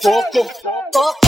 Coco. Coco.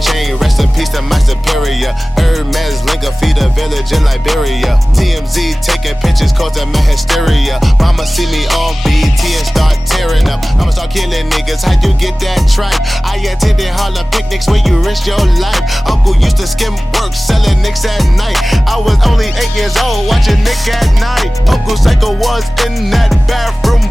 Chain, rest in peace to my superior. Hermes link a feed a village in Liberia. TMZ taking pictures causing my hysteria. Mama see me on BT and start tearing up. I'ma start killing niggas. How you get that tripe? I attended holla picnics where you risk your life. Uncle used to skim work selling nicks at night. I was only eight years old watching Nick at Nite. Uncle Psycho was in that bathroom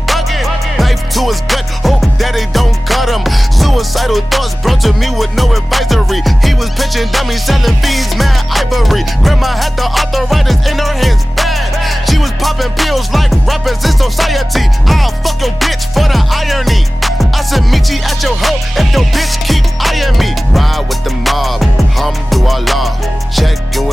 bucket. Knife to his gut, hope daddy don't cut him. Suicidal thoughts brought to me with no advice. Dummies, selling fees,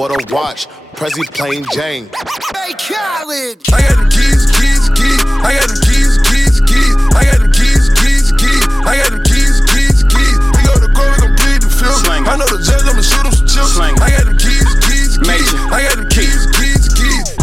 for the watch. Prezi plain Jane. Hey, Khaled! I got them keys, keys, keys. I got them keys, keys, keys. I got them keys, keys, keys. I got them keys, keys, keys. We go to court, we gon' plead the field. I know the judge, I'ma shoot him some chips. I got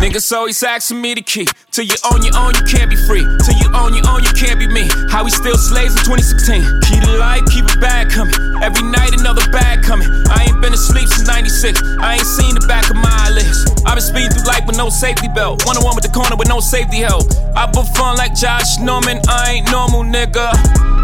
Niggas always asking me to keep. Till you own your own, you can't be free. Till you own your own, you can't be me. How we still slaves in 2016. Keep the life, keep it bad coming. Every night another bad coming. I ain't been asleep since 96. I ain't seen the back of my eyelids. i been speeding through life with no safety belt. One on one with the corner with no safety help. I put fun like Josh Norman. I ain't normal, nigga.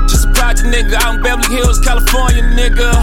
Just a project nigga out in Beverly Hills, California, nigga.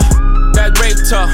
That rape talk.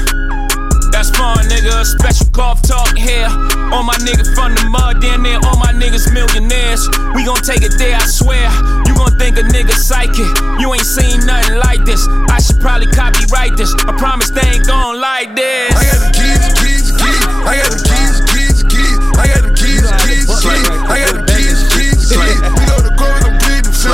That's my nigga, special golf talk here. All my niggas from the mud, damn there, all my niggas millionaires. We gon' take it there, I swear. You gon' think a nigga psychic. You ain't seen nothing like this. I should probably copyright this. I promise they ain't gon' like this. I got the keys, keys, keys. I got the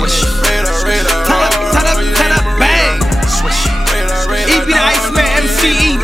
radar. Radar, radar. Turn up, turn up, turn up, yeah, bang. Radar, radar. EP the Iceman, MCE.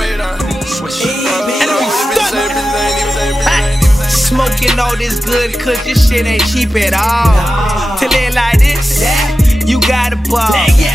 Smoking all this good, cause this shit ain't cheap at all. To live like this, you gotta ball.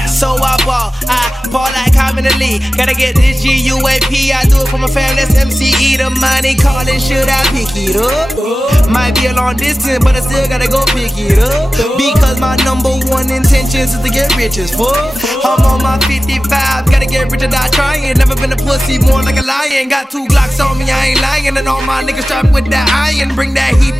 So I ball, I ball like I'm in the league. Gotta get this GUAP, I do it for my family, that's MCE. The money calling, should I pick it up? Might be a long distance, but I still gotta go pick it up. Because my number one intention is to get rich as fuck. I'm on my 55, gotta get rich and die trying. Never been a pussy, more like a lion. Got two Glocks on me, I ain't lying. And all my niggas strapped with that iron. Bring that heat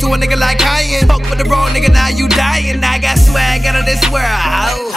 to a nigga like Iron. Fuck with the wrong nigga, now you dying. I got swag out of this world.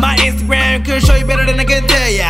My Instagram could show you better than I can tell you.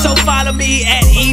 So follow me at E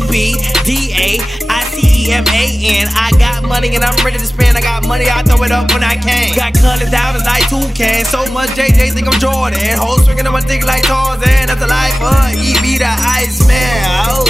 A I got money and I'm ready to spend. I got money, I throw it up when I can. Got colors, diamonds like toucan. So much JJ think I'm Jordan. Hoes swinging on my dick like Tarzan. That's the life of E B the Iceman. Oh.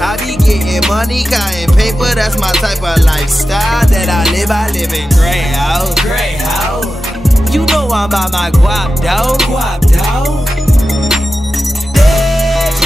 I be getting money, cutting paper. That's my type of lifestyle that I live. I live in gray house. Gray house. You know I'm by my guap, dog. Guap, dog.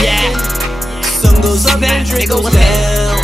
Yeah. Sun goes up and drink goes down.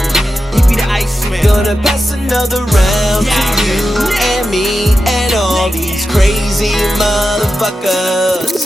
He be the Iceman. Gonna pass another round Yeah. to you and me and all these crazy motherfuckers.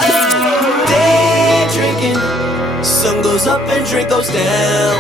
Day drinking, sun goes up and drink goes down.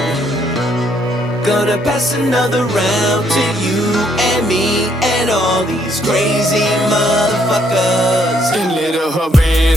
Gonna pass another round to you and me and all these crazy motherfuckers. In Little Havana,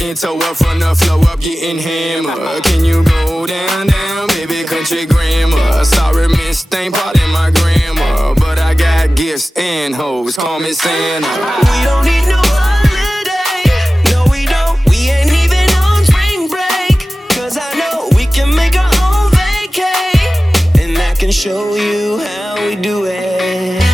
getting toe up from the flow up, getting hammered. Can you go down, down, baby, country grammar? Sorry, miss, ain't part in my grammar. But I got gifts and hoes, call me Santa. We don't need no holiday. No, we don't. We ain't even on spring break. I know we can make our own vacay. And I can show you how we do it.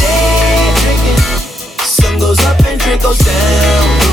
Day drinking. Sun goes up and drink goes down.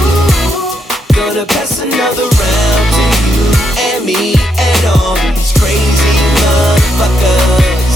Gonna pass another round to you and me and all these crazy motherfuckers.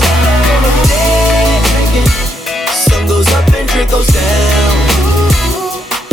Sun goes up and drink goes down.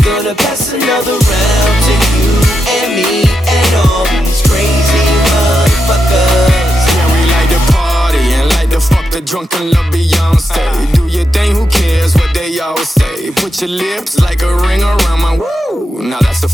Gonna pass another round to you and me and all these crazy motherfuckers. Yeah, we like to party and like to fuck the drunken love Beyonce. Do your thing, who cares what they all say? Put your lips like a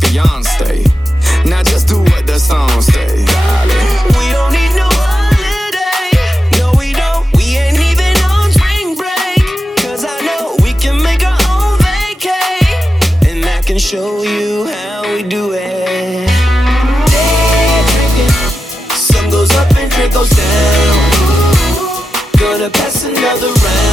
fiance. Now just do what the song say, darling. We don't need no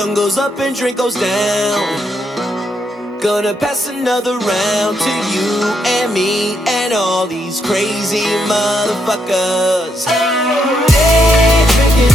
sun goes up and drink goes down. Gonna pass another round to you and me and all these crazy motherfuckers. Day drinking,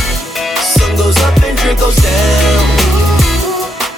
sun goes up and drink goes down.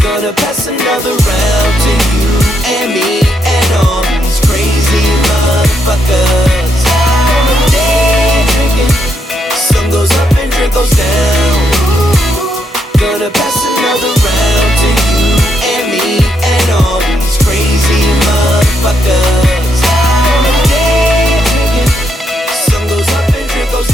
Gonna pass another round to you and me and all these crazy motherfuckers. Day drinking, sun goes up and drink goes down wanna pass another